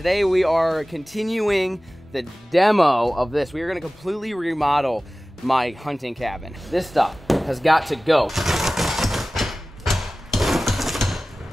today we are continuing the demo of this. We are gonna completely remodel my hunting cabin. This stuff has got to go.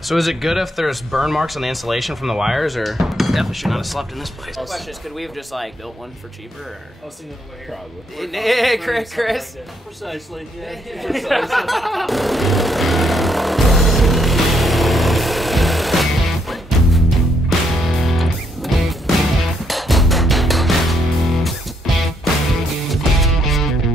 So is it good if there's burn marks on the insulation from the wires, or definitely should not have slept in this place? The question is, could we have just like built one for cheaper? Or? I was thinking of way here. Probably. Hey, Chris, Chris. Precisely. Yeah. Precisely.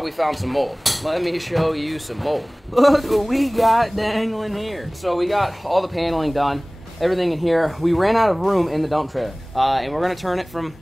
Thought we found some mold. Let me show you some mold. Look what we got dangling here. So we got all the paneling done, everything in here. We ran out of room in the dump trailer, uh, and we're gonna turn it from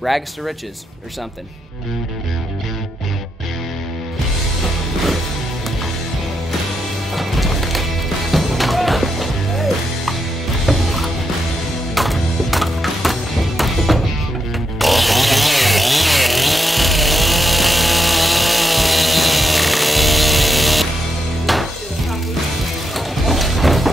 rags to riches or something.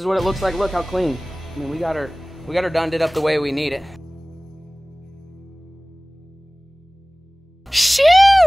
Is what it looks like. Look how clean. I mean, we got her, we got her done, did up the way we need it. Shoo!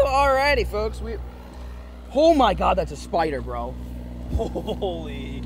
Alrighty, folks. We. Oh my God, that's a spider, bro. Holy.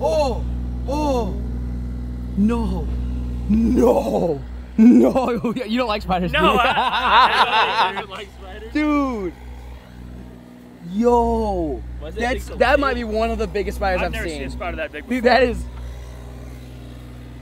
Oh, oh, no, no, no. You don't like spiders, No, do you? I, I, I don't like spiders. dude. Yo, that's that big? might be one of the biggest spiders I've I've, never seen. seen a spider that big Dude, that is.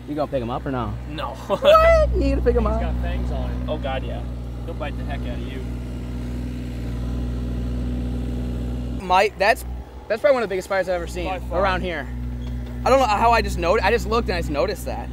You gonna pick him up or no? No. What? You gonna pick him He's up? got fangs on him. Oh god, yeah. He'll bite the heck out of you. My that's that's probably one of the biggest spiders I've ever seen around here. I don't know how I just noticed. I just looked and I just noticed that.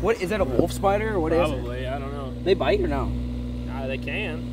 What is that? A wolf spider or what is it? Probably. I don't know. They bite or no? Nah, they can.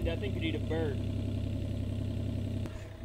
Dude, I think you'd eat a bird.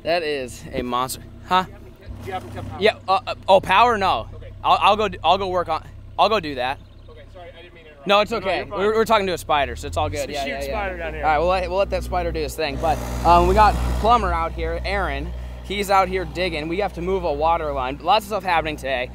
That is a monster. Huh? Do you have to out? Yeah. Uh, uh, oh, power? No. Okay. I'll, I'll go. do- I'll go work on. I'll go do that. Okay, sorry, I didn't mean to interrupt. No, it's okay. fine. we're, we're talking to a spider, so it's all good. A Yeah, huge yeah, yeah. spider down here. All right, we'll let, we'll let that spider do his thing. But um, we got plumber out here, Aaron. He's out here digging. We have to move a water line. Lots of stuff happening today.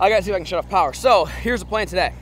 I gotta see if I can shut off power. So here's the plan today.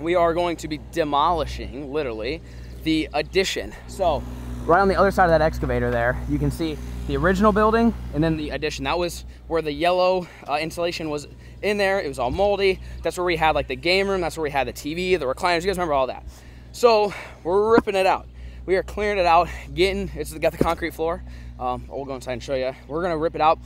We are going to be demolishing, literally, the addition. So right on the other side of that excavator there, you can see the original building and then the addition. That was where the yellow uh, insulation was in there. It was all moldy. That's where we had like the game room. That's where we had the TV, the recliners. You guys remember all that. So we're ripping it out. We are clearing it out, getting, it's got the concrete floor. Um, we'll go inside and show you. We're gonna rip it out.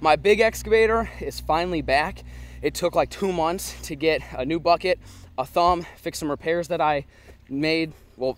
My big excavator is finally back. It took like two months to get a new bucket, a thumb, fix some repairs that I made. Well,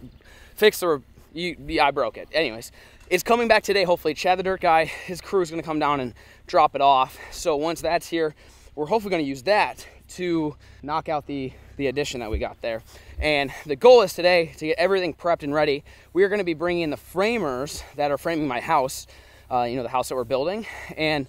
fixed or you, yeah, I broke it. Anyways, it's coming back today, hopefully. Chad the Dirt Guy, his crew is gonna come down and drop it off. So once that's here, we're hopefully gonna use that to knock out the, the addition that we got there. And the goal is today to get everything prepped and ready. We are gonna be bringing in the framers that are framing my house, uh, you know, the house that we're building. And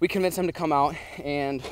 we convinced them to come out and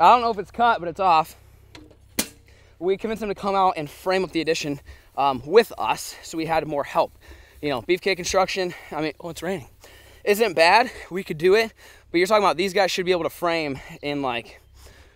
I don't know if it's cut, but it's off. We convinced them to come out and frame up the addition um, with us, so we had more help. You know, beefcake construction. I mean, oh, it's raining. Isn't bad. We could do it, but you're talking about these guys should be able to frame in like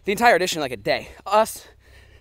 the entire addition like a day. Us,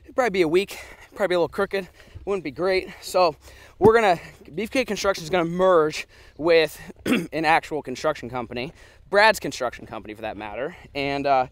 it'd probably be a week. Probably be a little crooked. Wouldn't be great. So we're gonna Beefcake Construction is gonna merge with an actual construction company, Brad's construction company for that matter, and uh,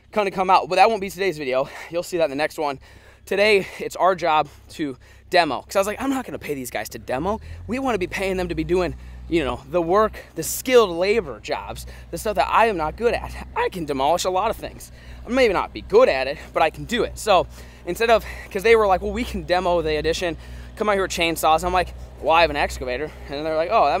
kind of come out. But that won't be today's video. You'll see that in the next one. Today, it's our job to demo. Because I was like, I'm not going to pay these guys to demo. We want to be paying them to be doing, you know, the work, the skilled labor jobs, the stuff that I am not good at. I can demolish a lot of things. I may not be good at it, but I can do it. So instead of, because they were like, well, we can demo the addition, come out here with chainsaws. I'm like, well, I have an excavator. And they're like, oh, that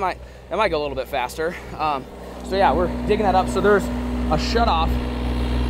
might, that might go a little bit faster. Um, so yeah, we're digging that up. So there's a shut off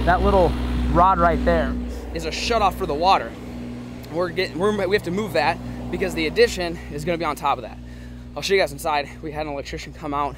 that little rod right there is a shutoff for the water. We're getting, we're, we have to move that because the addition is going to be on top of that. I'll show you guys inside. We had an electrician come out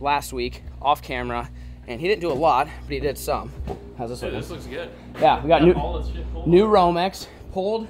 last week off camera, and he didn't do a lot, but he did some. How's this Dude, looking? this looks good. Yeah, we got Got new all this shit pulled. new Romex pulled,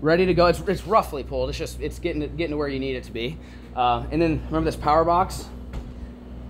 ready to go. It's, it's roughly pulled. It's just it's getting to, getting to where you need it to be. Uh, and then remember this power box?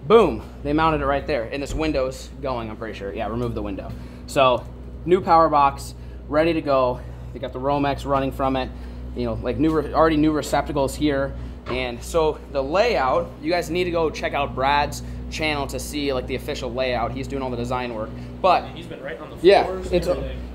Boom! They mounted it right there, and this window's going. I'm pretty sure. Yeah, remove the window. So new power box, ready to go. They got the Romex running from it. You know, like new already new receptacles here. And so the layout, you guys need to go check out Brad's channel to see like the official layout. He's doing all the design work. But He's been right on the yeah, it's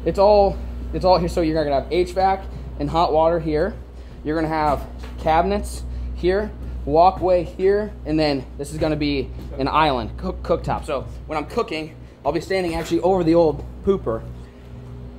it's all it's all here. So you're gonna have HVAC and hot water here. You're gonna have cabinets here, walkway here, and then this is gonna be an island cook, cooktop. So when I'm cooking, I'll be standing actually over the old pooper,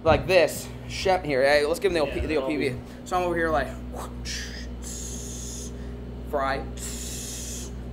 like this. Shep here. Hey, let's give him the, Yeah, the that'll So I'm over here like fry.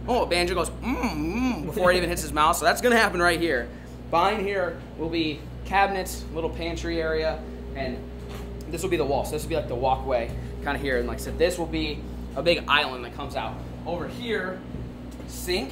Oh, banjo goes mm, mm, before it even hits his mouth. So that's gonna happen right here. Behind here will be cabinets, little pantry area, and this will be the wall. So this will be like the walkway kind of here. And like I said, this will be a big island that comes out. Over here, sink,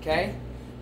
okay?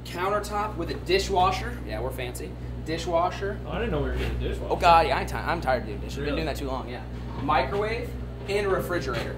Countertop with a dishwasher. Yeah, we're fancy. Dishwasher. Oh, I didn't know we were getting a dishwasher. Oh God, yeah, I'm, ti- I'm tired of doing dishes. I've been doing that too long. Yeah. Microwave and a refrigerator.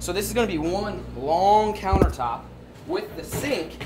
So this is going to be one long countertop with the sink.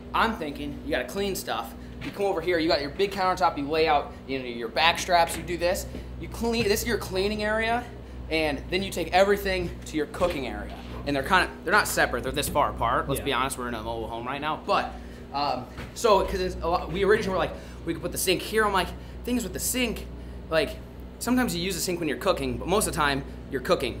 I'm thinking you got to clean stuff. You come over here, you got your big countertop. You lay out, you know, your back straps. You do this. You clean. This is your cleaning area, and then you take everything to your cooking area. And they're kind of they're not separate. They're this far apart. Let's Yeah. be honest. We're in a mobile home right now, but um, so because we originally were like we could put the sink here. I'm like things with the sink, like sometimes you use the sink when you're cooking, but most of the time you're cooking.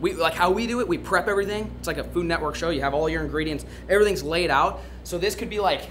We like how we do it. We prep everything. It's like a Food Network show. You have all your ingredients. Everything's laid out. So this could be like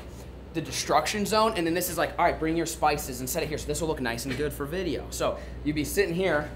the destruction zone, and then this is like all right, bring your spices and set it here. So this will look nice and good for video. So you'd be sitting here,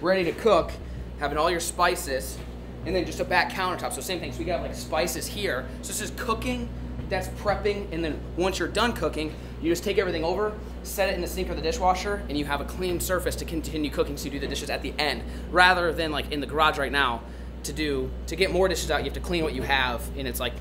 ready to cook, having all your spices, and then just a back countertop. So same thing. So we got like spices here. So this is cooking. That's prepping, and then once you're done cooking, you just take everything over, set it in the sink or the dishwasher, and you have a clean surface to continue cooking. So you do the dishes at the end, rather than like in the garage right now. To do to get more dishes out, you have to clean what you have, and it's like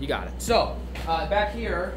you got it. So uh, back here,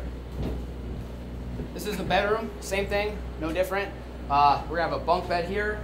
this is the bedroom. Same thing, no different. Uh, we're gonna have a bunk bed here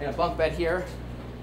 and a bunk bed here.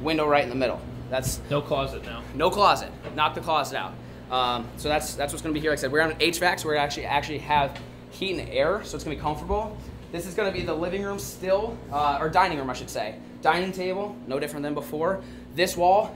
Window right in the middle. That's No closet now. no closet. Knock the closet out. Um, so that's that's what's gonna be here. Like I said, we're on an HVAC, so we're actually actually have heat and air, so it's gonna be comfortable. This is gonna be the living room still, uh, or dining room, I should say. Dining table, no different than before. This wall,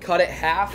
cut it half,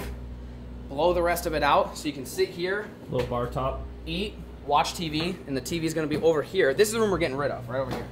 blow the rest of it out, so you can sit here, Little bar top. eat, watch TV, and the TV is gonna be over here. This is the room we're getting rid of, right over here.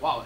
Wow,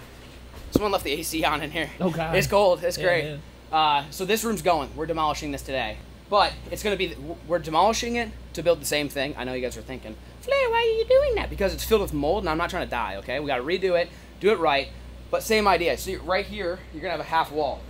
someone left the AC on in here. Oh, God. it's cold. It's Yeah, great. Uh, so this room's going. We're demolishing this today, but it's gonna be. We're demolishing it to build the same thing. I know you guys are thinking, Flair, why are you doing that? Because it's filled with mold, and I'm not trying to die. Okay, we gotta redo it, do it right, but same idea. So right here, you're gonna have a half wall.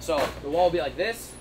So the wall will be like this,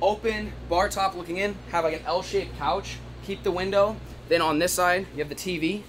open bar top looking in, have like an L-shaped couch, keep the window. Then on this side, you have the TV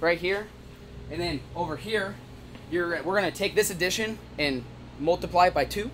right here. And then over here, you're we're gonna take this addition and multiply it by two,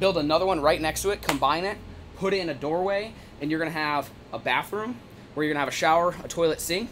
build another one right next to it, combine it, put it in a doorway, and you're gonna have a bathroom where you're gonna have a shower, a toilet sink,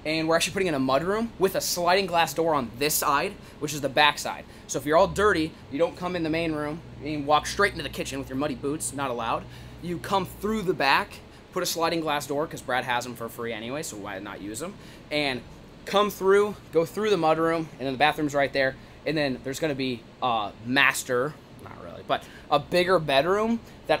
and we're actually putting in a mudroom with a sliding glass door on this side, which is the back side. So if you're all dirty, you don't come in the main room and walk straight into the kitchen with your muddy boots, not allowed. You come through the back, put a sliding glass door because Brad has them for free anyway, so why not use them? And come through, go through the mudroom, and then the bathroom's right there. And then there's gonna be a master, not really, but a bigger bedroom that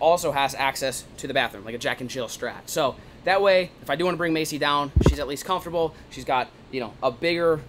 also has access to the bathroom, like a Jack and Jill strat. So that way, if I do want to bring Macy down, she's at least comfortable. She's got you know a bigger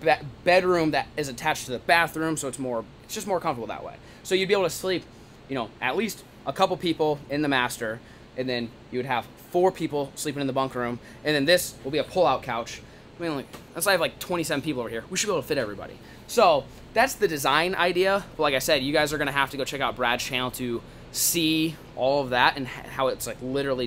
be- bedroom that is attached to the bathroom, so it's more it's just more comfortable that way. So you'd be able to sleep, you know, at least a couple people in the master, and then you would have four people sleeping in the bunk room, and then this will be a pull-out couch. I mean, like, say I have like 27 people over here. We should be able to fit everybody. So that's the design idea. But like I said, you guys are gonna have to go check out Brad's channel to see all of that and how it's like literally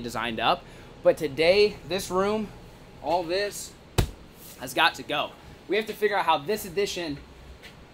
designed up. But today, this room, all this, has got to go. We have to figure out how this addition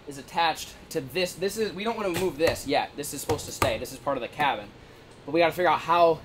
is attached to this. This is we don't want to move this yet. This is supposed to stay. This is part of the cabin. but we got to figure out how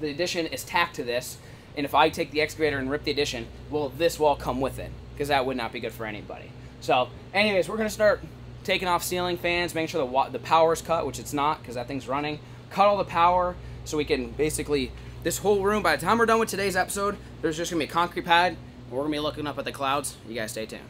the addition is tacked to this. And if I take the excavator and rip the addition, will this wall come with it? Because that would not be good for anybody. So, anyways, we're gonna start taking off ceiling fans, making sure the the power's cut, which it's not because that thing's running. Cut all the power so we can basically this whole room. By the time we're done with today's episode, there's just gonna be a concrete pad. We're gonna be looking up at the clouds. You guys stay tuned.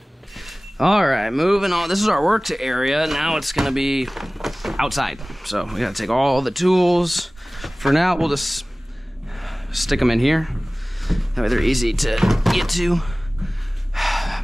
All right, moving on. This is our work area. Now it's gonna be outside. So we gotta take all the tools. For now, we'll just stick them in here. That way they're easy to get to.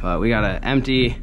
But we gotta empty,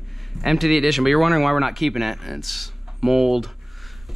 empty the addition. But you're wondering why we're not keeping it. It's mold.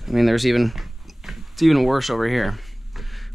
I mean, there's even, it's even worse over here.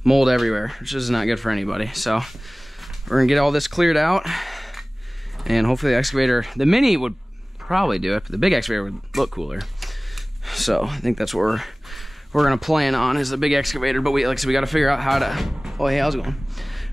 Mold everywhere, which is not good for anybody. So we're gonna get all this cleared out. And hopefully the excavator, the mini would probably do it, but the big excavator would look cooler. So I think that's what we're we're gonna plan on is the big excavator. But we like said, we got to figure out how to. Oh hey, how's it going?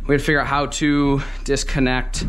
We got to figure out how to disconnect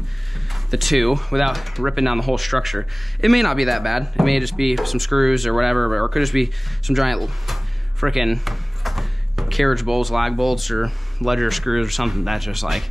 the two without ripping down the whole structure. It may not be that bad. It may just be some screws or whatever, or it could just be some giant freaking carriage bolts, lag bolts, or ledger screws or something that's just like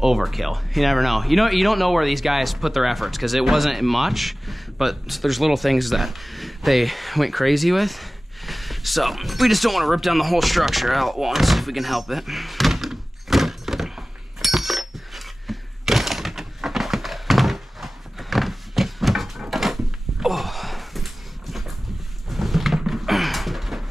overkill. You never know. You know, you don't know where these guys put their efforts because it wasn't much, but there's little things that they went crazy with. So we just don't want to rip down the whole structure all at once if we can help it.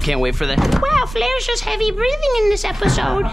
Can't wait for that. Wow, Flair's just heavy breathing in this episode. All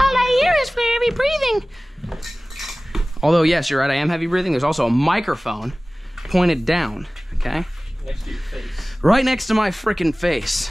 I hear is Flair heavy breathing. Although, yes, you're right, I am heavy breathing. There's also a microphone pointed down, okay? Next to your face. Right next to my freaking face.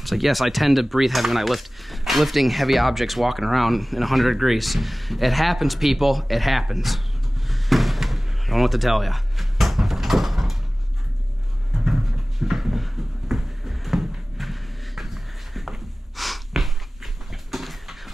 It's like, yes, I tend to breathe heavy when I lift lifting heavy objects walking around in 100 degrees. It happens, people. It happens. I don't know what to tell you.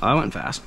I went fast.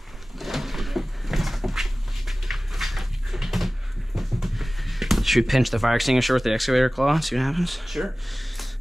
Should we pinch the fire extinguisher with the excavator claw? See what happens? Sure.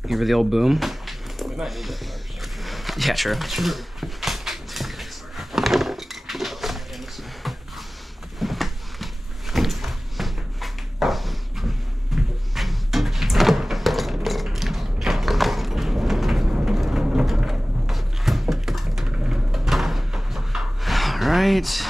Give her the old boom. We might need that first. Yeah, true. All right.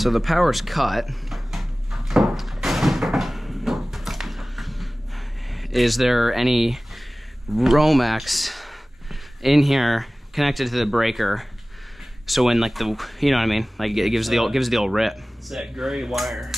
So the power's cut. Is there any Romex in here connected to the breaker? So when like the, you know what I mean? Like it gives the old, gives the old rip. It's that gray wire.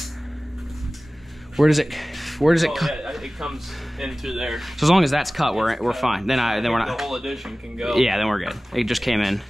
Where does it, where does it Oh, cut? yeah, it comes into there. So as long as that's cut, we're we're fine. Then I then we're not. The whole addition can go. Yeah, then we're good. It just came in.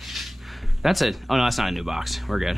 That's it. Oh no, that's not a new box. We're good.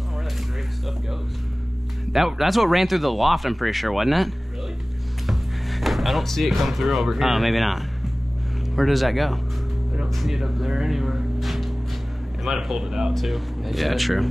Oh, where that gray stuff goes. That that's what ran through the loft. I'm pretty sure, wasn't it? Really? I don't see it come through over here. Oh, maybe not. Where does that go? I don't see it up there anywhere. It might have pulled it out too. Yeah, true.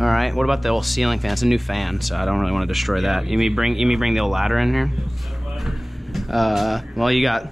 All right. What about the old ceiling fan? It's a new fan, so I don't really want to destroy that. You mean bring you mean bring the old ladder in here? Uh, well, you got.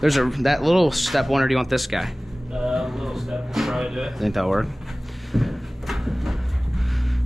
There's a that little step one, or do you want this guy? Uh, little step will probably do it. Think that'll work.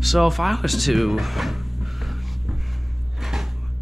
So if I was to,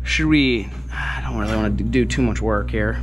should we? I don't really want to do too much work here,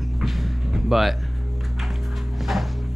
but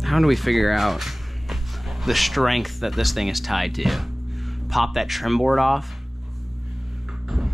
how do we figure out the strength that this thing is tied to? Pop that trim board off,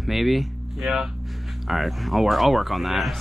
maybe. Yeah. All right, I'll work. I'll work on that.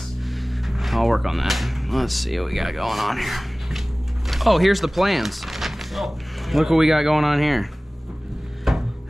I'll work on that. Let's see what we got going on here. Oh, here's the plans. Oh. Look what we got going on here.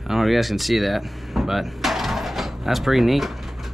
I don't know if you guys can see that, but that's pretty neat.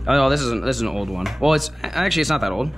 Oh, oh, this is an, this is an old one. Well, it's actually it's not that old.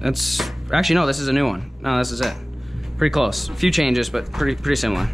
That's actually no, this is a new one. No, this is it. Pretty close. A few changes, but pretty pretty similar.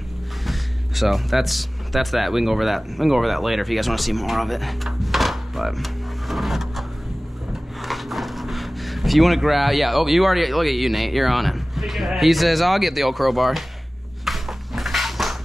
So that's that's that. We can go over that. We can go over that later if you guys want to see more of it. But if you want to grab, yeah. Oh, you already look at you, Nate. You're on it. He says, "I'll get the old crowbar."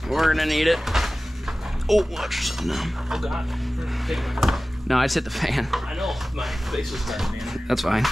We're gonna need it. Oh, watch yourself now. Oh God. No, I just hit the fan. I know my face was hurt, man. That's fine.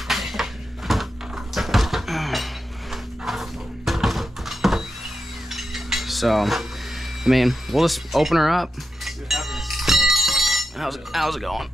So, I mean, we'll just open her up. See what happens. How's how's it going?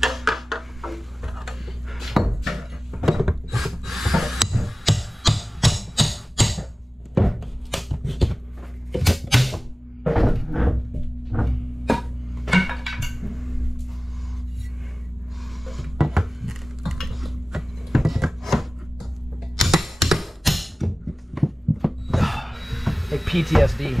PTSD.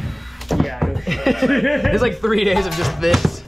Yeah, I know. It's like three days of just this.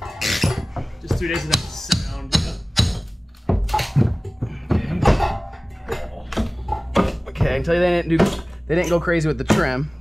Just two days of that sound. Okay, I can tell you they didn't do they didn't go crazy with the trim.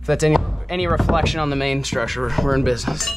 If that's any any reflection on the main structure, we're in business.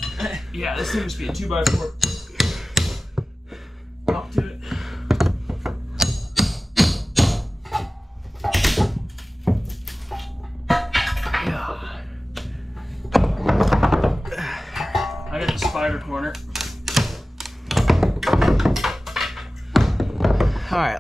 Yeah, this thing must be a two by four.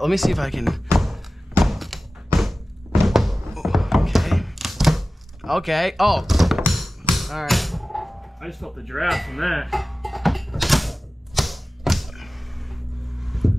Let me see if I can. Oh, okay. Okay. Oh. All right. I just felt the draft from that.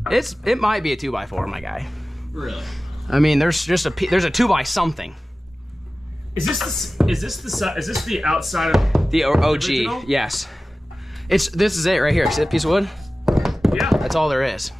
It's it might be a two by four, my guy. Really? I mean, there's just a p- there's a two by something. Is this the is this the is this the outside of? The OG, Original? yes. It's this is it right here. See that piece of wood? Yeah. That's all there is.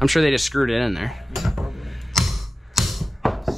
I'm sure they just screwed it in there.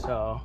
So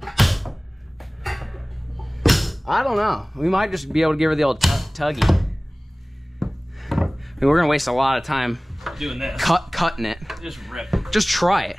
I don't know. We might just be able to give her the old tu- tuggy. I mean, we're gonna waste a lot of time Doing this. cut cutting it. Just rip. Just try it.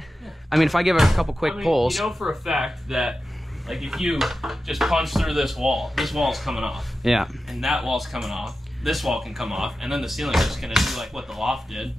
I mean, if I give her a couple quick I mean, pulls, You know for a fact that, like, if you just punch through this wall, this wall's coming off, yeah, and that wall's coming off. This wall can come off, and then the ceiling's just gonna do like what the loft did.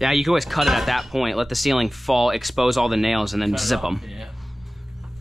And you just pull it off, yeah, you can always cut it at that point. Let the ceiling fall, expose all the nails, and then cut zip them. Yeah.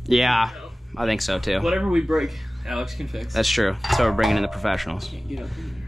Yeah, I think so too. Whatever we break, Alex can fix. That's true. So we're bringing in the professionals. Can't get up in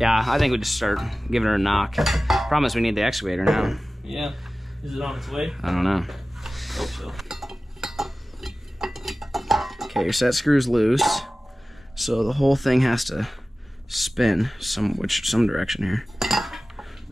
Yeah, I think we just start giving her a knock. Promise we need the excavator now. Yeah. Is it on its way? I don't know. Hope so. Okay, your set screw's loose, so the whole thing has to spin some which some direction here.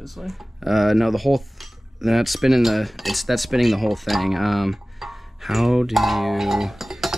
This way. Uh, no, the whole. Th- that's spinning the. It's that's spinning the whole thing. Um, how do you?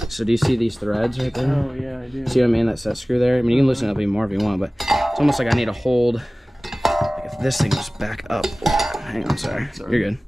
So do you see these threads right there? Oh yeah, I do. See what I mean? That's That set screw there. I mean, you can loosen it up even more if you want, but it's almost like I need to hold. Like if this thing was back up. Hang on, sorry. You're good.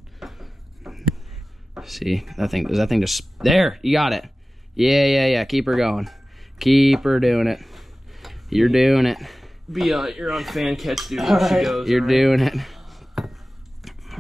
See that thing? Does that thing just there? You got it. Yeah, yeah, yeah. Keep her going. Keep her doing it. You're doing it. Be uh, you're on fan catch duty. All She goes, You're all right? doing it.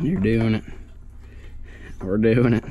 You're doing it. We're doing it.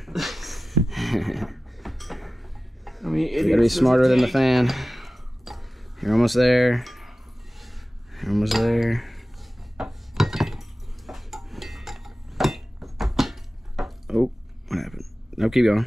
I mean, You gotta be smarter than the fan. You're almost there. You're almost there. Oh, what happened? No, keep going.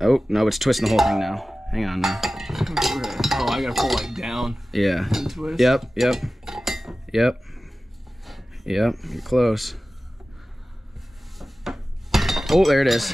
Oh, no, it's twisting the whole thing now. Hang on now. Oh, I gotta pull like down Yeah. and twist. Yep, yep. Yep. Yep, you're close. Oh, there it is.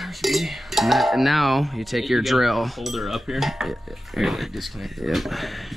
And, now you take your You drill. Hold her up here. Here. Disconnect Yep.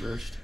first.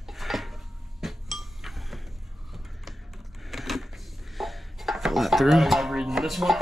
Pull that through. Reading this one.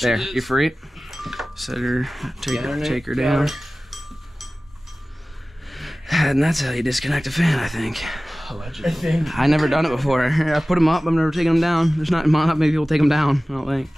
There, is. you free? Set her, take her, take her down. her. And that's how you disconnect a fan, I think. Allegedly. I think. I never done it before. I put them up, I've never taken them down. There's not not many people take them down. I don't think.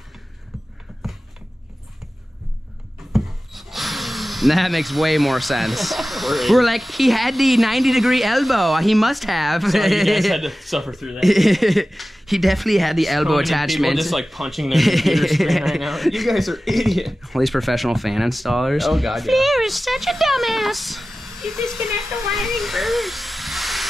That makes way more sense. We're like, he had the 90 degree elbow. He must have. you guys had to suffer through that. he definitely had the elbow many attachment. People just like punching their computer screen right now. You guys are idiots. All these professional fan installers. Oh god. Yeah. Flair is such a dumbass. You disconnect the wiring first.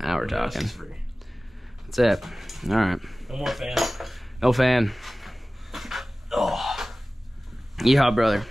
Now we're talking. This is free. That's it. All right. No more fan. No fan. Oh. Yeehaw, brother.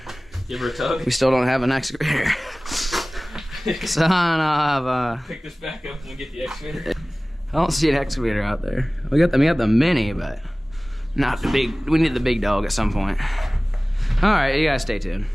Give her a tug. We still don't have an excavator. Son of a. Pick this back up when we get the excavator. I don't see an excavator out there. We got the we got the mini, but not the big. We need the big dog at some point. All right, you guys stay tuned.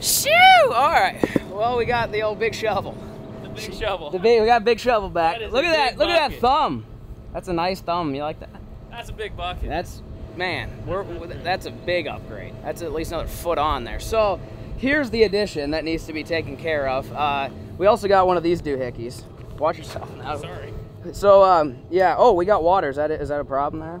Shoo! All right. Well, we got the old big shovel. The big shovel. The big, we got big shovel back. That is Look at that! big Look at that thumb. That's a nice thumb. You like that? That's a big bucket. That's man. We're, that's a big upgrade. That's at least another foot on there. So here's the addition that needs to be taken care of. Uh, we also got one of these doohickeys. Watch yourself now. Sorry. So um, yeah. Oh, we got water. Is that is that a problem there?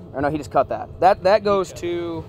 Or no? He just cut that. That that goes to.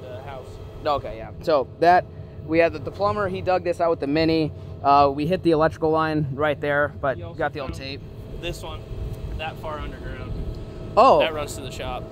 The house. Okay, yeah. So that we had the, the plumber. He dug this out with the mini. Uh, we hit the electrical line right there, but got the old tape. This one, that far underground. Oh, That runs to the shop.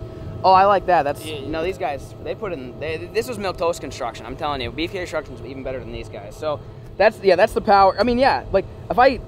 oh, I like that. That's Yeah, yeah. no. These guys, they put in. They, this was milk toast construction. I'm telling you, BPA construction is even better than these guys. So that's yeah, that's the power. I mean, yeah, like if I.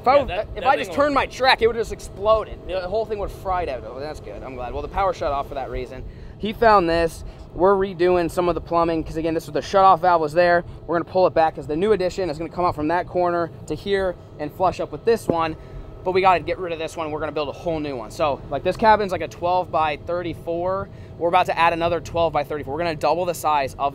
If I, Yeah, would- that- if that I just turned my track, it would just exploded. The whole thing would have fried out. Oh, that's good. I'm glad. Well, the power shut off for that reason. He found this. We're redoing some of the plumbing because again, this was the shut-off valve was there. We're gonna pull it back because the new addition is gonna come out from that corner to here and flush up with this one. But we gotta get rid of this one. We're gonna build a whole new one. So like this cabin's like a 12 by 34. We're about to add another 12 by 34. We're gonna double the size of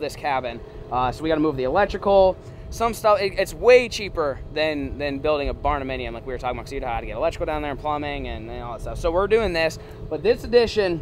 this cabin. Uh, so we gotta move the electrical. Some stuff it, it's way cheaper than than building a barndominium like we were talking about. you know how to get electrical down there and plumbing and, and all that stuff. So we're doing this, but this addition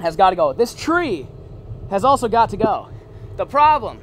has got to go. This tree has also got to go. The problem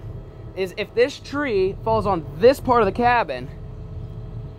is if this tree falls on this part of the cabin,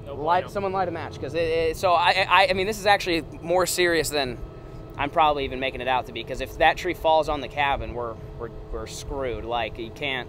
No light bueno. someone light a match because it, it, so I, I I mean this is actually more serious than I'm probably even making it out to be because if that tree falls on the cabin we're we're, we're screwed like you can't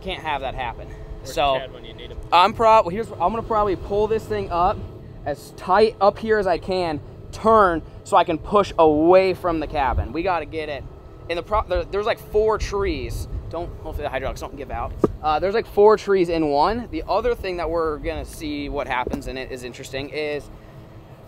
can't have that happen Where's so when you need him? I'm probably here's I'm gonna probably pull this thing up as tight up here as I can turn so I can push away from the cabin we got to get it in the pro there, there's like four trees. Don't hopefully the hydraulics don't give out. Uh, there's like four trees in one. The other thing that we're gonna see what happens in it is interesting is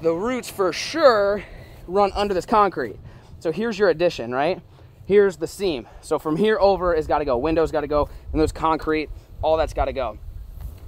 the roots for sure run under this concrete. So here's your addition right? Here's the seam. So from here over is got to go. Windows got to go and there's concrete. All that's got to go.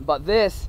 But this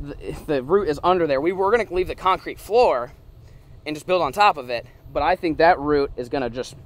the, the root is under there. We were to leave the concrete floor and just build on top of it. But i think that root is to just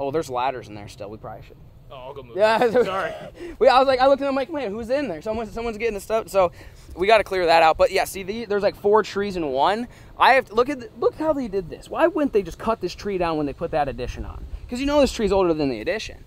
oh there's ladders in there still we probably should Oh, I'll go move. yeah. Sorry. we, I was like, I looked at them like, man, who's in there? Someone, someone's getting the stuff. So we got to clear that out. But yeah, see, the, there's like four trees in one. I have to look at the, look how they did this. Why wouldn't they just cut this tree down when they put that addition on? Because you know this tree's older than the addition.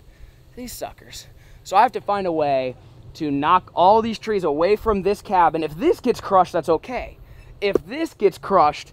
These suckers. So I have to find a way to knock all these trees away from this cabin. If this gets crushed, that's okay. If this gets crushed,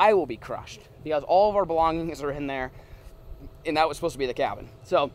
I will be crushed because all of our belongings are in there, and that was supposed to be the cabin. So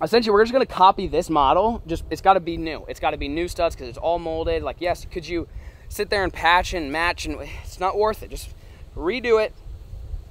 essentially we're just going to copy this model. Just it's got to be new. It's got to be new studs because it's all molded. Like yes could you sit there and patch and match and it's not worth it. Just redo it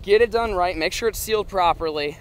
get it done right make sure it's sealed properly.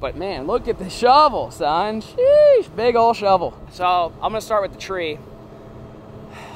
But man look at the shovel son. Sheesh, big old shovel. So i'm to start with the tree.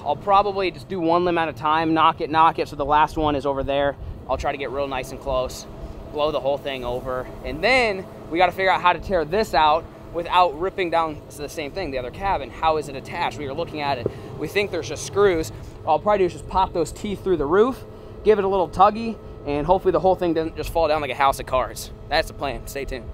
I'll probably just do one limb at a time knock it knock it so the last one is over there. I'll try to get real nice and close blow the whole thing over and then we got to figure out how to tear this out without ripping down the same thing, the other cabin. How is it attached? We are looking at it. We think there's just screws. All I'll probably do is just pop those teeth through the roof, give it a little tuggy, and hopefully the whole thing doesn't just fall down like a house of cards. That's the plan. Stay tuned.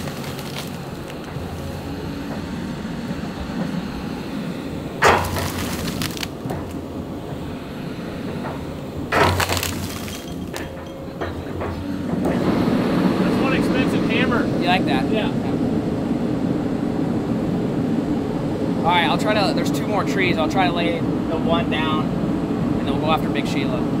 Try to. There's two more trees. I'll try to lay the one down, and then we'll go after Big Sheila.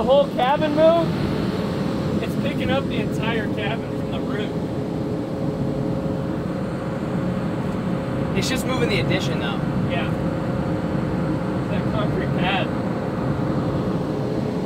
The whole cabin move? It's picking up the entire cabin from the roof. It's just moving the addition though. Yeah. That concrete pad.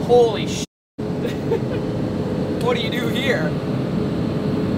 Holy sh! what do you do here?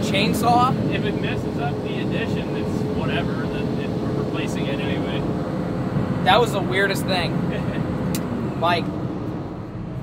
chainsaw? If it messes up the addition, it's whatever. Then it, we're replacing it anyway. That was the weirdest thing. Like,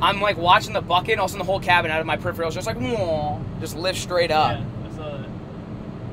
I'm like watching the bucket, and all of a sudden the whole cabin out of my peripheral is just like, "Whoa," just lift straight up. Yeah, I saw that.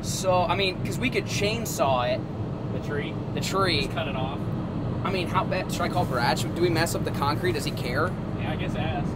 So, I mean, because we could chainsaw it, The tree. the tree. Just cut it off. I mean, how bad? Should I call Brad? Should, do we mess up the concrete? Does he care? Yeah, I guess ask.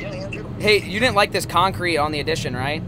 Yeah, Andrew. Hey, you didn't like this concrete on the addition, right?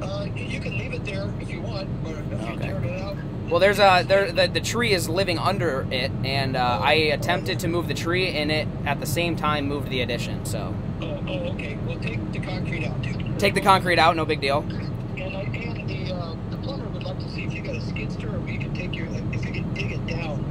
Uh, you you can leave it there if you want, but if you Okay. tear it out, Well, there's a there the, the tree is living under it, and uh, I attempted to move the tree, and it at the same time moved the addition. So oh, oh, okay. Well, take the concrete out too. take the concrete out, no big deal. And, I, and the uh, the plumber would like to see if you got a skid steer, or you can take your if you can dig it down,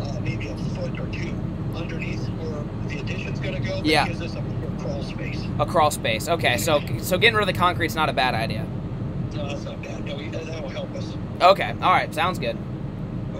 uh, maybe a foot or two underneath where the addition's gonna go. that Yeah. Gives us a more crawl space. A crawl space. Okay, so so getting rid of the concrete's not a bad idea. No, that's not bad. No, we, that will help us. Okay, all right, sounds good.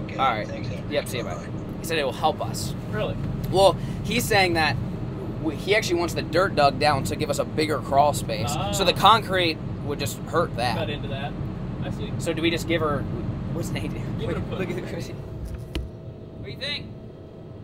Okay. All right. Thanks, Andrew. Yep, see you, bye. Bye. He said it will help us. Really? Well, he's saying that he actually wants the dirt dug down to give us a bigger crawl space. So the Ah. concrete would just hurt that. Cut that. into that. I see. So do we just give her? What's Nate? Give it a. Look at the crazy What do you think?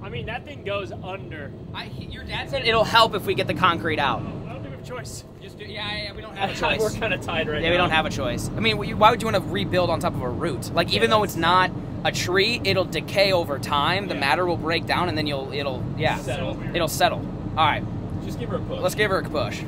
I mean, that thing goes under. I, he- your dad said it'll help if we get the concrete out. I don't think we have a choice. Just do, yeah, yeah, we don't have a choice. We're kind of tied right now. Yeah, we don't have a choice. I mean, why would you want to rebuild on top of a root? Like, even though it's not a tree, it'll decay over time. The Yeah. matter will break down, and then you'll, it'll, yeah, Settle. it'll settle. All right, Just give her a push. let's give her a push.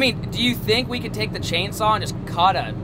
Mean, do you think we could take the chainsaw and just cut a,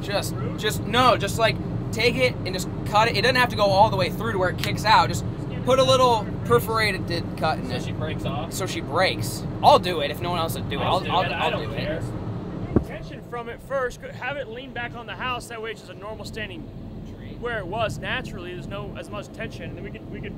just, just no, just like take it and just cut it. It doesn't have to go all the way through to where it kicks out. Just put a little perforated did cut in So it, she breaks off. so she breaks. I'll do it if no one else would do it. I'll, do I'll, it. I'll, I don't do care. it. Tension from it first. Have it lean back on the house. That way, it's just a normal standing tree. where it was naturally. There's no as much tension, and then we could we could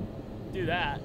do that.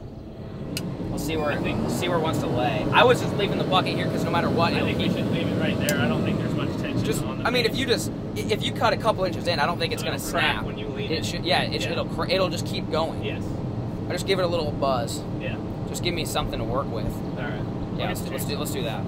We'll see where we'll see where it wants to lay. I was just leaving the bucket here because no matter what, I it'll think we keep. should leave it right there. I don't think there's much tension Just, on the I mean, if you just if you cut a couple inches in, I don't think it's It'll gonna crack snap. when you lean it it. should, yeah, it, Yeah. it'll it'll just keep going. Yes. I just give it a little buzz. Yeah. Just give me something to work with. All right. Yeah, let's, let's do chainsaw. let's do that.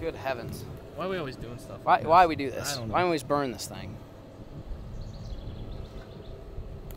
Good heavens! Why are we always doing stuff? Why like why this? we do this? I don't know. Why don't we always burn this thing?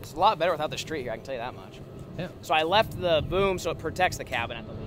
It's a lot better without the street here. I can tell you that much. Yeah. So I left the boom so it protects the cabin at the least.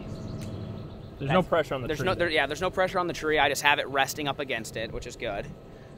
There's That's- no pressure on the there's tree. no there, yeah there's no pressure on the tree i just have it resting up against it which is good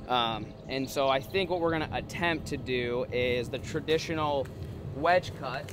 um, and so i think what we're going to attempt to do is the traditional wedge cut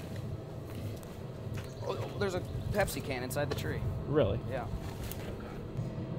oh, oh, there's a pepsi can inside the tree Really? yeah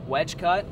wedge cut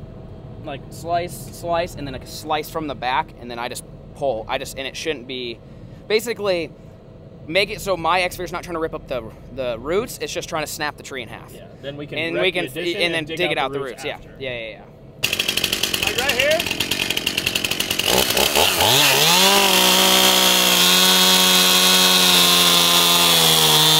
like slice slice and then a slice from the back and then i just pull i just and it shouldn't be basically make it so my excavator's not trying to rip up the the roots it's just trying to snap the tree in half Yeah. Then we can and we can addition and then dig, it out the roots. Yeah. yeah, yeah, yeah. Like right here.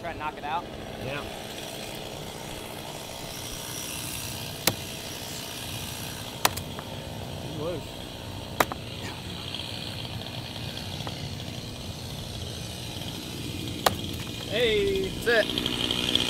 Try to knock it out. Yeah. He's loose. Hey. That's it.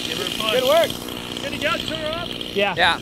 Give her a push. Good work. Good to go. Turn her up. Yeah.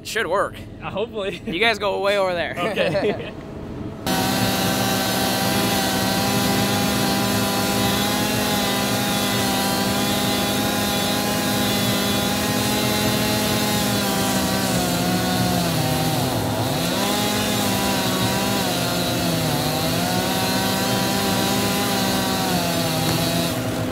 It should work. Uh, hopefully. You guys go way over there. okay.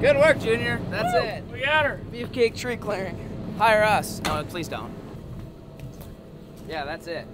Good work, Junior. That's Woo! it. We Beefcake tree clearing. Hire us. No, please don't. Yeah, that's it.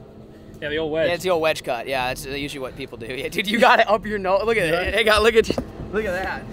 Yeah, the old wedge. Yeah, it's the old wedge cut. Yeah, that's usually what people do. Yeah, dude, you got it up your nose. Look at it. Hey, got look at look at that.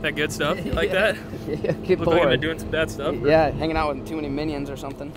that good stuff. You like Yeah. that? Yeah, get Look like I've doing some bad stuff. Yeah, hanging out with too many minions or something.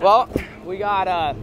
Well, we got uh,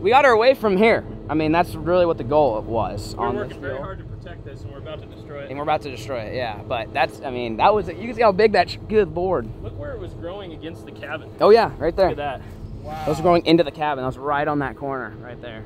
we got our way from here. I mean, that's really what the goal was. We're on working this very deal. hard to protect this, and we're about to destroy it. and we're about to destroy it. Yeah, but that's I mean, that was you can see how big that good lord. Look where it was growing against the cabin. Oh yeah, right there. Look at that. Wow. Those are going into the cabin. That was right on that corner, right there.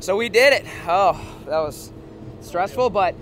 So we did it. Oh, that was stressful, but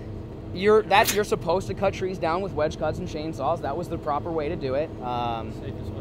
you're that you're supposed to cut trees down with wedge cuts and chainsaws. That was the proper way to do it. Um,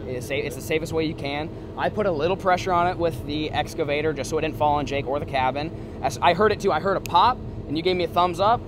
it's, sa- it's the safest way you can. I put a little pressure on it with the excavator just so it didn't fall on Jake or the cabin. As I heard it too. I heard a pop, and you gave me a thumbs up.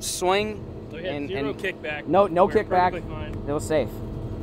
Swing. So and- zero and- kickback. No, no We kickback. It was safe.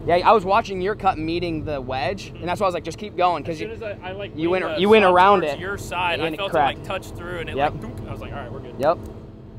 Yeah, I was watching your cut meeting the wedge, and that's why I was like, just keep going because you. as I, I like you went- you went around it, your side, and I it felt cracked. it like touch through, and it Yep. like. I was like, all right, we're good. Yep.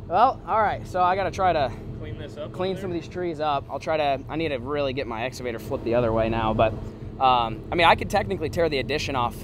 Well, all right. So I gotta try to Clean this up. clean some of these trees up. I'll try to. I need to really get my excavator flipped the other way now. But um, I mean, I could technically tear the addition off.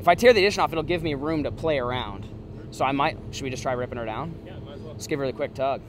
If I tear the addition off, it'll give me room to play around. So I might. Should we just try ripping her down? Yeah, might as well. Let's give her a quick tug.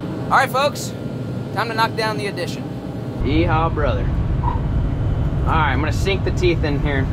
All right, folks. Time to knock down the addition. Yeehaw, brother. All right, I'm gonna sink the teeth in here.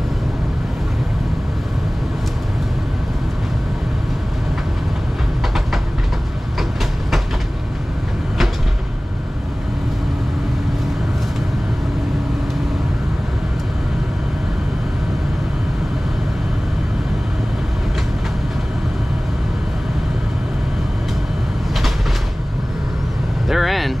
They're in.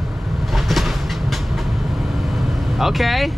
Okay.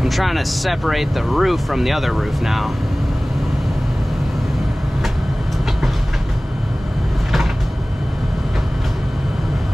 I'm trying to separate the roof from the other roof now.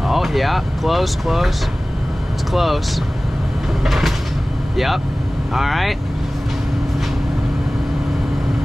Oh, yeah, close, close. It's close. Yep. All right.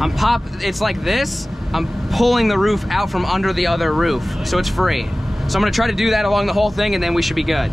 I'm pop. It's like this. I'm pulling the roof out from under the other roof, so it's free. So I'm gonna try to do that along the whole thing, and then we should be good.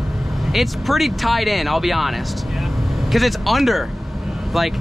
It's pretty tied in, I'll be honest, Yeah. because it's under. Like,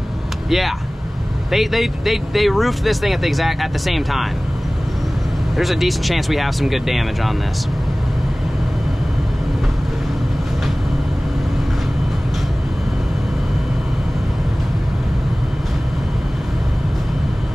yeah. They they they they roofed this thing at the exact at the same time. There's a decent chance we have some good damage on this.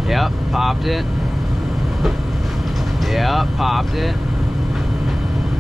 Yep, popped it. Yep, popped it.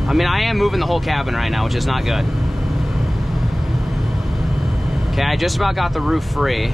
I mean, I am moving the whole cabin right now, which is not good. Okay, I just about got the roof free.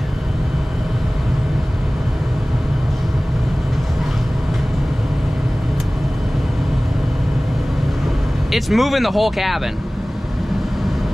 It's moving the whole cabin.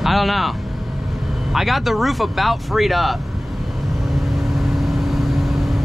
I don't know. I got the roof about freed up.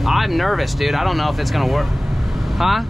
I'm nervous, dude. I don't know if it's gonna work. Huh?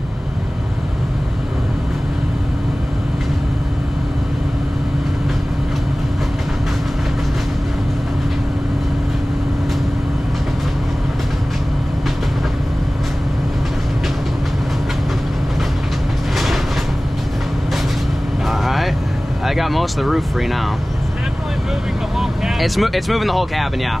I got most of the roof free now. It's definitely moving the whole cabin. It's, mo- it's moving the whole cabin, yeah.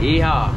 Yeehaw.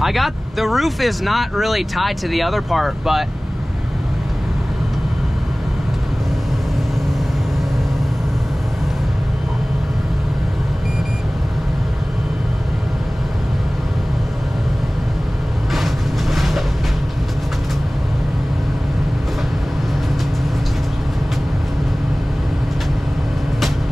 I got, the roof is not really tied to the other part, but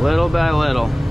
Little by little.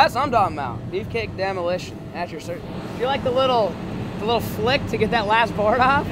That's what I'm talking about. Beefcake demolition. That's your certain. You like the little, the little flick to get that last board off?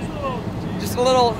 Just a little,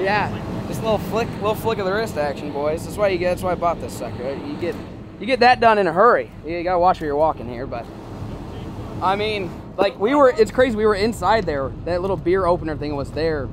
yeah. Just a little flick, little flick of the wrist action, boys. That's why you get. That's why I bought this sucker. You get, you get that done in a hurry. You gotta watch where you're walking here, but. I mean, like we were. It's crazy. We were inside there. That little beer opener thing was there,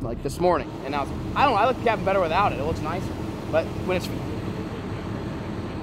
like this morning, and I was. I don't know. I the cabin better without it. It looks nicer, but when it's.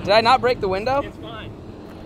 Did I not break the window? It's fine.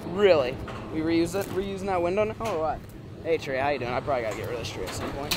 Really? We reuse it? Reusing that window now or what? Hey Trey, how you doing? I probably gotta get rid of this tree at some point.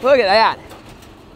Look at that.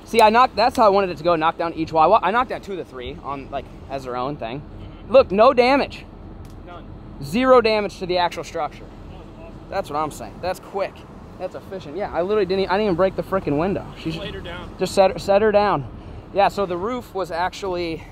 See, I knocked. That's how I wanted it to go. Knock down each wall. I knocked down two of the three on like as their own thing. Mm-hmm. Look, no damage. None. Zero damage to the actual structure. That's what I'm saying. That's quick. That's efficient. Yeah, I literally didn't. I didn't even break the freaking window. She Laid her down. just set her, set her down. Yeah. So the roof was actually.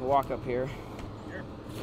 Walk up here.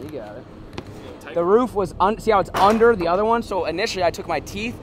You got it. The roof was un- see how it's under the other one. So initially, I took my teeth,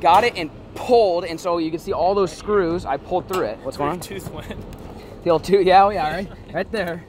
got it, and pulled, and so you can see all those screws. I pulled through it. What's going on? Tooth went. The old two, yeah, oh, yeah, right, right there.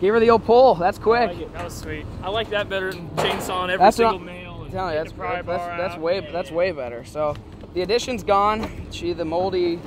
Give her the old pull. That's quick. like. That was sweet. I like that better than chainsawing every That's single nail. and telling you, that's, that's, that's way Yeah, that's yeah. way better. So the addition's gone. She the moldy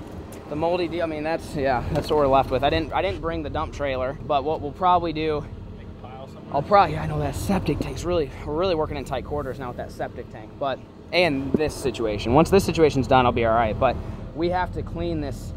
the moldy deal. I mean that's yeah, that's what we're left with. I didn't I didn't bring the dump trailer, but what we'll probably do Make a pile somewhere. I'll probably I know that septic tank's really we're really working in tight quarters now with that septic tank. But and this situation. Once this situation's done, I'll be all right. But we have to clean this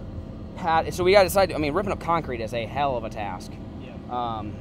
pad. So we got to decide. I mean, ripping up concrete is a hell of a task. Yeah. Um,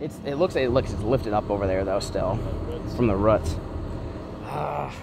it's it looks it looks it's lifted up over there though still from the roots. Ah,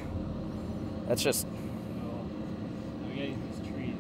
that's just We gotta get these trees.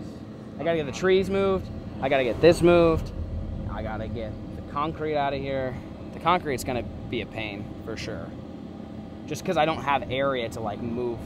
I gotta get the trees moved. I gotta get this moved. I gotta get concrete out of here. The concrete's gonna be a pain for sure. Just because I don't have area to like move.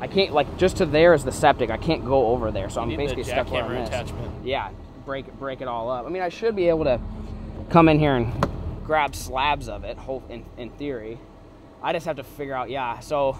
I can't like just to there is the septic. I can't go over there, so I'm basically stuck where I'm attachment. Yeah, break it break it all up. I mean, I should be able to come in here and grab slabs of it. Whole in, in theory, I just have to figure out. Yeah, so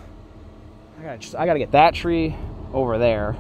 I gotta just, I gotta get that tree over there,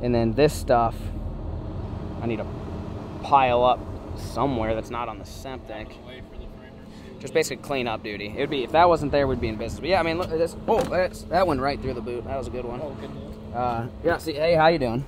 and then this stuff I need to pile up somewhere that's not on the septic. Wait for the framers. just basically clean up duty. It would be if that wasn't there, we'd be in business. But yeah, I mean, look at this. Oh, that's, that went right through the boot. That was a good one. Oh, good. Uh, yeah. See, hey, how you doing?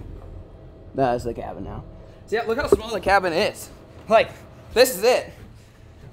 That's the cabin now. See, yeah, look how small the cabin is. Like, this is it.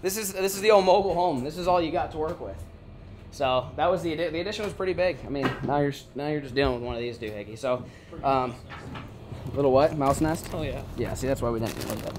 This is this is the old mobile home. This is all you got to work with. So that was the the addition was pretty big. I mean, now you're now you're just dealing with one of these doohickeys. So, um, little what mouse nest? Oh yeah. Yeah. See, that's why we didn't like that.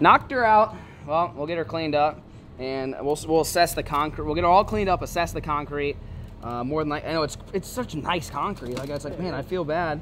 Knocked her out. Well, we'll get her cleaned up, and we'll we'll assess the concrete. We'll get her all cleaned up, assess the concrete. Uh, more than like I know it's it's such nice concrete. Like I was like, man, I feel bad.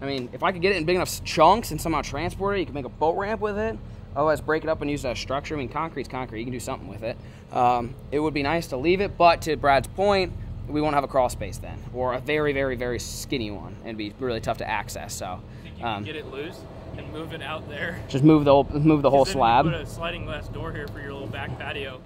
I mean, if I could get it in big enough chunks and somehow transport it, you can make a boat ramp with it. Otherwise, break it up and use it as structure. I mean, concrete's concrete. You can do something with it. Um, it would be nice to leave it, but to Brad's point, we won't have a crawl space then, or a very, very, very skinny one, and it'd be really tough to access. So, Think you um, can get it loose and move it out there. just move the whole, move the whole 'Cause then you slab. Put a sliding glass door here for your little back patio.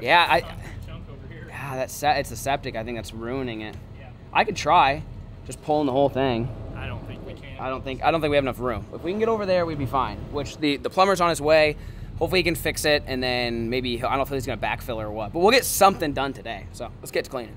Yeah, I- concrete chunk over here. Ah, that's se- it's the septic. I think that's ruining it. Yeah. I could try, just pulling the whole thing. I don't think we can. I don't think I don't think we have enough room. If we can get over there, we'd be fine. Which the the plumber's on his way. Hopefully he can fix it, and then maybe he'll- I don't know if he's gonna backfill or what. But we'll get something done today. So let's get to cleaning.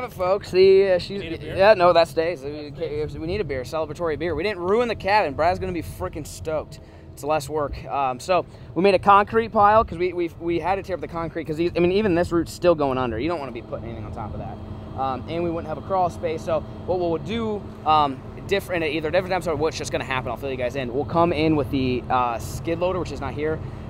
Have it, folks. The uh, she's Need a beer? yeah, no, that stays. We, we need a beer, celebratory beer. We didn't ruin the cabin. Brad's gonna be freaking stoked. It's less work. Um, so we made a concrete pile because we, we we had to tear up the concrete because I mean even this root's still going under. You don't want to be putting anything on top of that. Um, and we wouldn't have a crawl space. So what we'll do um, different, either different episode or what's just going to happen. I'll fill you guys in. We'll come in with the uh, skid loader, which is not here.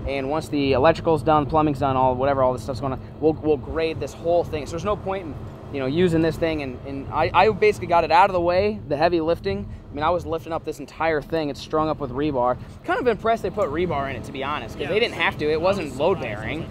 And once the electrical's done, plumbing's done, all whatever, all this stuff's going on, we'll, we'll grade this whole thing. So there's no point in you know using this thing. And, and I, I basically got it out of the way, the heavy lifting. I mean, I was lifting up this entire thing. It's strung up with rebar. Kind of impressed they put rebar in it, to be honest, because Yeah, they didn't have to. It I was wasn't load. I bearing.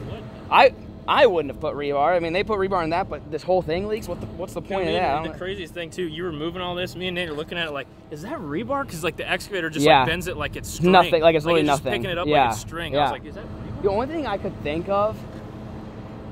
I I wouldn't have put rebar. I mean, they put rebar in that, but this whole thing leaks. What the, what's the point Me of that? The craziest thing too, you were moving all this. Me and Nate are looking at it like, is that rebar? Because like the excavator just Yeah. like bends it like it's string. Nothing, like it's literally just nothing. picking it up Yeah, like it's string. I yeah. was like, is that rebar? The only thing I could think of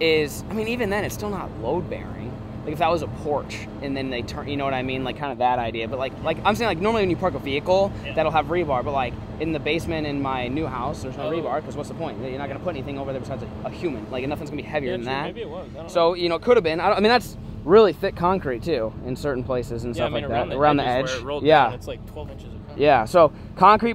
is, I mean, even then, it's still not load bearing. Like if that was a porch and then they turn, you know what I mean, like kind of that idea. But like, like I'm saying, like normally when you park a vehicle, Yeah. that'll have rebar. But like in the basement in my new house, there's no Oh. rebar because what's the point? You're not gonna put anything over there besides a, a human. Like nothing's gonna be heavier Yeah, than true, that. Maybe it was. I don't So you know, it could have been. I, don't, I mean, that's really thick concrete too in certain places and know. yeah, I stuff mean, like around that the around the edge. Where it rolled yeah, down, it's like 12 inches of concrete. yeah, so concrete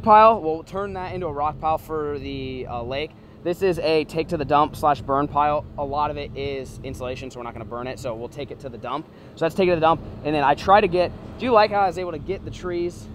pile, we'll turn that into a rock pile for the uh, lake. This is a take to the dump slash burn pile. A lot of it is insulation, so we're not going to burn it. So we'll take it to the dump. So let's take it to the dump, and then I try to get. Do you like how I was able to get the trees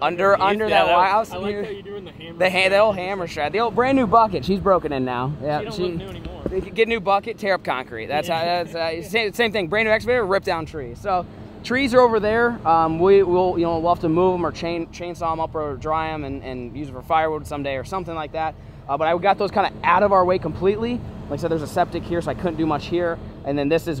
under under Yeah, that wire? I was I like here- how you're doing the hammer. the, hand, the old hammer strap, the old brand new bucket. She's broken in now. Yeah, She don't she- look new anymore. Get a new bucket, tear up concrete. That's how. That's uh, same, same thing. Brand new excavator, rip down trees. So trees are over there. Um, we will, you know, we'll have to move them or chain chainsaw them up or dry them and, and use it for firewood someday or something like that. Uh, but I got those kind of out of our way completely. Like I said, there's a septic here, so I couldn't do much here. And then this is,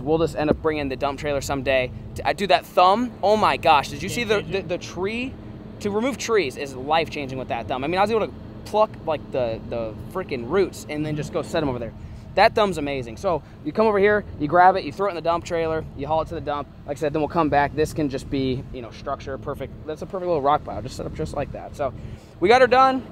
we'll just end up bringing the dump trailer someday. I do that thumb. Oh my gosh! Did you see the, the the tree? To remove trees is life changing with that thumb. I mean, I was able to pluck like the the freaking roots and then just go set them over there. That thumb's amazing. So you come over here, you grab it, you throw it in the dump trailer, you haul it to the dump. Like I said, then we'll come back. This can just be, you know, structure, perfect. That's a perfect little rock pile, just set up just like that. So we got her done.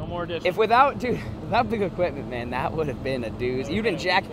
No more additions. If without, dude, without big equipment, man, that would have been a doozy. You'd been jack,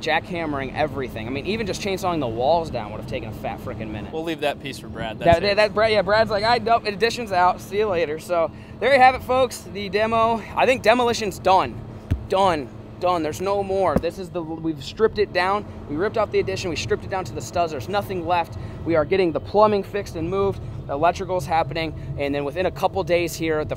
jackhammering everything. I mean, even just chainsawing the walls down would have taken a fat freaking minute. we'll leave that piece for Brad. That's That, it. that, that Brad, yeah, Brad's like, I nope, addition's out. See you later. So there you have it, folks. The demo. I think demolition's done, done, done. There's no more. This is the we've stripped it down. We ripped off the addition. We stripped it down to the studs. There's nothing left. We are getting the plumbing fixed and moved. Electrical's happening, and then within a couple days here, the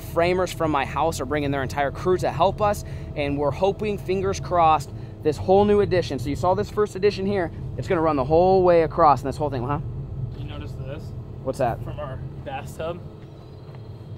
framers from my house are bringing their entire crew to help us, and we're hoping, fingers crossed, this whole new addition. So you saw this first addition here. It's going to run the whole way across, and this whole thing, huh? You notice this What's that? from our bathtub?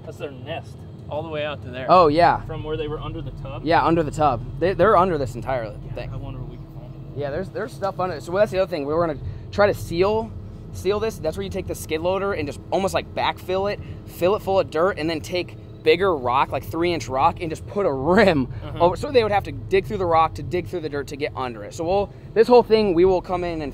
That's their nest, all the way out to there. Oh yeah, From where they were under the tub. yeah, under the tub. They, they're under this entire I thing. wonder what we can find. Yeah, there's there's stuff under it. So that's the other thing. We were gonna try to seal seal this. That's where you take the skid loader and just almost like backfill it, fill it full of dirt, and then take bigger rock, like three inch rock, and just put a rim mm-hmm. over. So they would have to dig through the rock to dig through the dirt to get under it. So we'll this whole thing we will come in and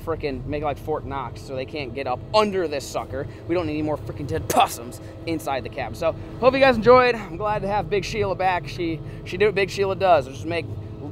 frickin' make like Fort Knox, so they can't get up under this sucker. We don't need any more freaking dead possums inside the cab. So hope you guys enjoyed. I'm glad to have Big Sheila back. She she did what Big Sheila does, which is make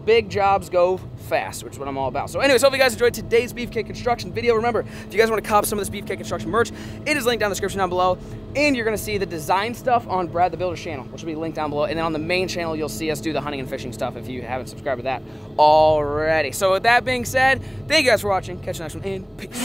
big jobs go fast, which is what I'm all about. So anyways, hope you guys enjoyed today's Beefcake Construction video. Remember, if you guys want to cop some of this Beefcake Construction merch, it is linked down in the description down below. And you're going to see the design stuff on Brad the Builder's channel, which will be linked down below. And then on the main channel, you'll see us do the hunting and fishing stuff if you haven't subscribed to that already. So with that being said, thank you guys for watching. Catch you next one, and peace.